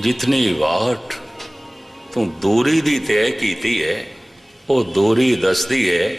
ਜਿਤਨੀ ਵਾਟ ਤੂੰ ਦੂਰੀ ਦੀ ਤੈਅ ਕੀਤੀ ਹੈ ਉਹ ਦੂਰੀ ਦੱਸਦੀ ਹੈ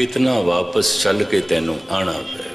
ਇਤਨਾ ਵਾਪਸ ਚੱਲ ਕੇ ਤੈਨੂੰ ਆਣਾ ਪਏਗਾ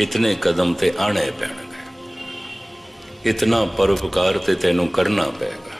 ਇਤਨੇ ਕਦਮ ਤੇ ਆਣੇ ਪੈਣਗੇ ਇਤਨਾ ਪਰਉਪਕਾਰ ਤੇ ਤੈਨੂੰ ਕਰਨਾ ਪਏਗਾ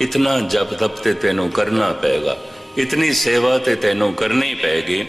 ਇਤਨਾ ਜਪ ਤਪ ਤੇ ਤੈਨੂੰ ਕਰਨਾ ਪਏਗਾ ਇਤਨੀ ਸੇਵਾ ਤੇ ਤੈਨੂੰ ਕਰਨੀ ਪਏਗੀ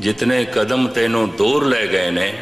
ਜਿਤਨੇ ਕਦਮ ਤੈਨੂੰ ਦੂਰ ਲੈ ਗਏ ਨੇ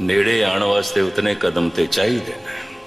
ਨੇੜੇ ਆਉਣ ਵਾਸਤੇ ਉਤਨੇ ਕਦਮ ਤੇ ਚਾਹੀਦੇ ਨੇ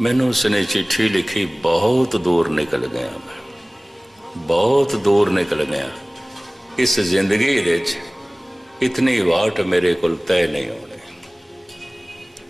ਮੈਨੂੰ ਉਸਨੇ ਚਿੱਠੀ ਲਿਖੀ, ਬਹੁਤ ਦੂਰ ਨਿਕਲ ਗਿਆ ਮੈਂ। ਬਹੁਤ ਦੂਰ ਨਿਕਲ ਗਿਆ। ਇਸ ਜ਼ਿੰਦਗੀ ਵਿੱਚ ਇਤਨੀ ਵਾਟ ਮੇਰੇ ਕੋਲ ਤੈਅ ਨਹੀਂ ਹੋਣੀ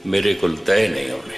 ਮੇਰੇ ਕੋਲ ਤੈਅ ਨਹੀਂ ਹੋਣੀ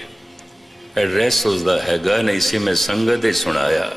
ਐਡਰੈਸ ਉਸਦਾ ਹੈਗਾ ਨਹੀਂ ਸੀ। ਮੈਂ ਸੰਗਤ ਹੀ ਸੁਣਾਇਆ।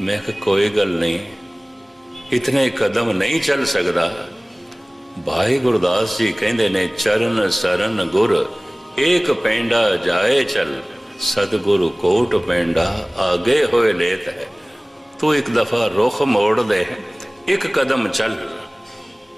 ਮੈਂ ਕਿ ਕੋਈ ਗੱਲ ਨਹੀਂ। ਇਤਨੇ ਕਦਮ ਨਹੀਂ ਚੱਲ ਸਕਦਾ। ਭਾਈ ਗੁਰਦਾਸ ਜੀ ਕਹਿੰਦੇ ਨੇ, ਚਰਨ ਸਰਨ ਗੁਰ ਏਕ ਪੈਂਡਾ ਜਾਏ ਚਲ, ਸਤਿਗੁਰੂ ਕੋਟ ਪੈਂਡਾ ਆਗੇ ਹੋਏ ਲੇਤ ਹੈ। ਤੂੰ ਇੱਕ ਦਫਾ ਰੁਖ ਮੋੜ ਦੇ, ਇੱਕ ਕਦਮ ਚੱਲ।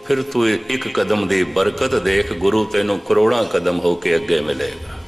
ਫਿਰ ਤੂੰ ਇੱਕ ਕਦਮ ਦੀ ਬਰਕਤ ਦੇਖ, ਗੁਰੂ ਤੈਨੂੰ ਕਰੋੜਾਂ ਕਦਮ ਹੋ ਕੇ ਅੱਗੇ ਮਿਲੇਗਾ।